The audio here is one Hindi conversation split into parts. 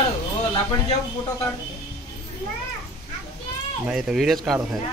કાઢો ઓ લાપડી જાવ ફોટો કાઢ ભાઈ તો વિડીયો જ કાઢો થાય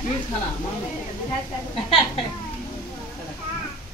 પ્લીઝ ખાના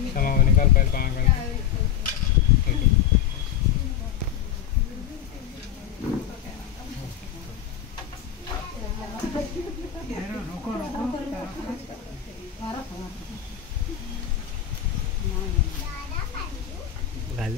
ते. sama वो निकाल पहले पाँव कर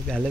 ગાલે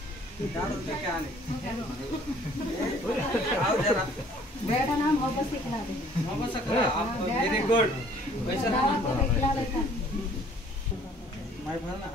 बेटा नाम वापस सिखला दे वापस करा. आप वेरी गुड वैसा ना को सिखला देता माय भरना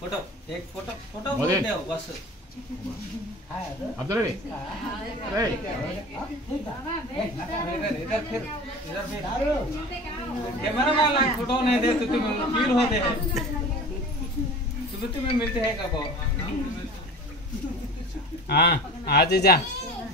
फ़ोटो एक फ़ोटो फ़ोटो बस फिर फिर कैमरा वाला फ़ोटो नहीं दे तो तुम्हें फील होते हैं तुम्हें तुम्हें मिलते हैं कब हाँ आज जा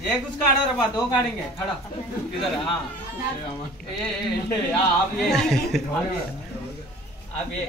ये कुछ काढ़ो रे दो काढ़ेंगे खड़ा इधर हाँ हाँ आप ये आप ये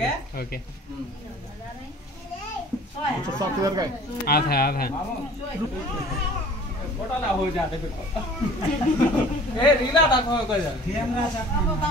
ये ओके अच्छा सब किधर गए आज है आज है।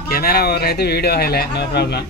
कैमरा हो रहे थे वीडियो है ले नो प्रॉब्लम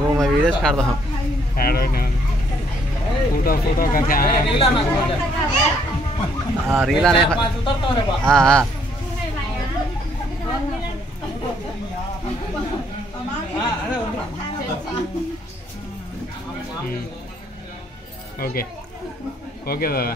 वो मैं वीडियो छाड़ रहा हूँ। छाड़ ना फ़ोटो फ़ोटो करके हाँ रीला ने हाँ हाँ। अरे ಓಕೆ ಓಕೆ ದಾದಾ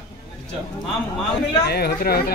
ಏ ಹೊತ್ರ ಹೊತ್ರ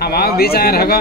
ಹಾಂ ಮಾವ ಬೀಚ ಹಗೋ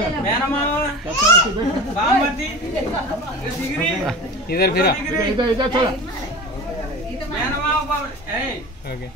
ಇದರ್ ಫಿರ ఓకే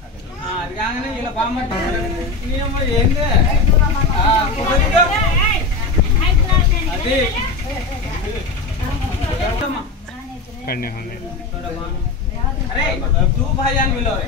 కండి అరే తూ భాయ్యాన్ని పిలవరే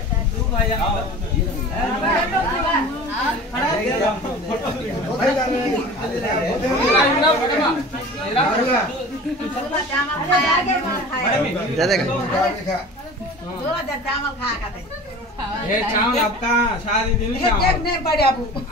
ये चावल आपका शादी दिन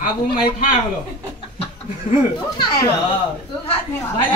अब मैं खा लो तू खाया तू खा भाई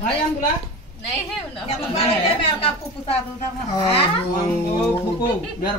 भाई हम बुला नहीं है भाईजान बुला नहीं है फूफू मेरा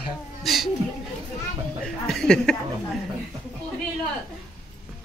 है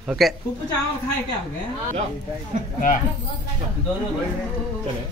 ओके फूफू चावल खाए क्या हो हाँ दोनों चले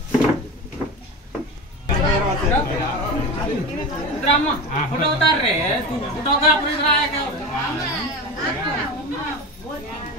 ड्रामा फ़ोटो उतार रहे हैं तू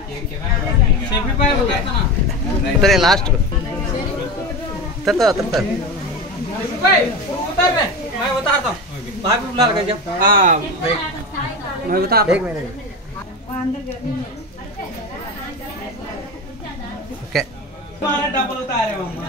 क्या क्या पाए हो गया ना उतरे लास्ट को उतरता उतरता। पाए मैं। उतारता हूँ। भाभी बुला लगा जब हाँ मैं उतार एक मिनट ओके। डबल उतारे मम्मा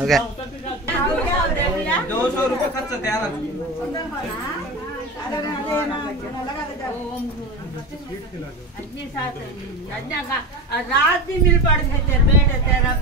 ओके। दो सौ रुपये खर्च त्याला रात भी मिल पड़ थे बेटे तेरा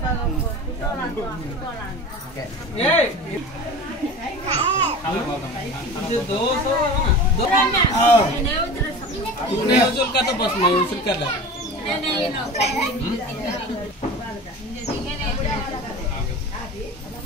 ये ये दो सौ दो तू नहीं वसूल कर तो बस मैं वसूल कर ले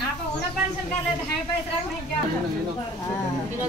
आप उन्हें पेंशन कर लेते हैं। पैसा नहीं क्या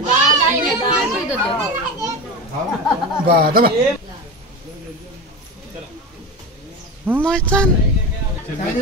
बादम मचान ए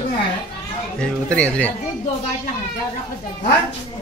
उतरे उतरे दो बाटला रखो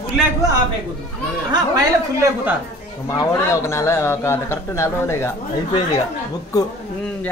फुल्ले को आप एक उतार हाँ पहले फुल्ले को उतार మా వాడు ఒక నెల ఒక కరెక్ట్ నెల రోజులు ఇక అయిపోయింది ఇక బుక్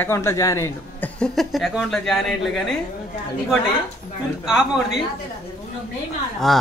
అకౌంట్ లో జాయిన్ అయ్యిండు అకౌంట్ లో జాయిన్ అయ్యిండు కానీ ఇంకోటి ఆప్ ఒకటి नहीं मारा ఆ,